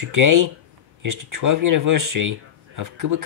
Today is the 12th anniversary of Cooper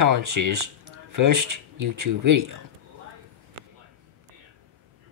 first YouTube video.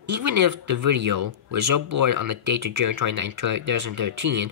Even if the video was uploaded on the date of January 29, 2013,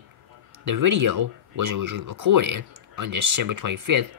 the video was originally recorded on December 25th,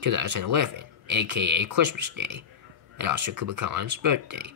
2011, aka Christmas Day, and also Cooper birthday.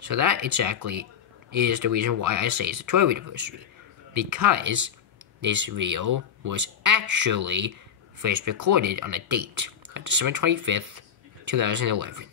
So that exactly is the reason why I say it's the 12th anniversary. Because this video was actually first recorded on a date, December 25th, 2011.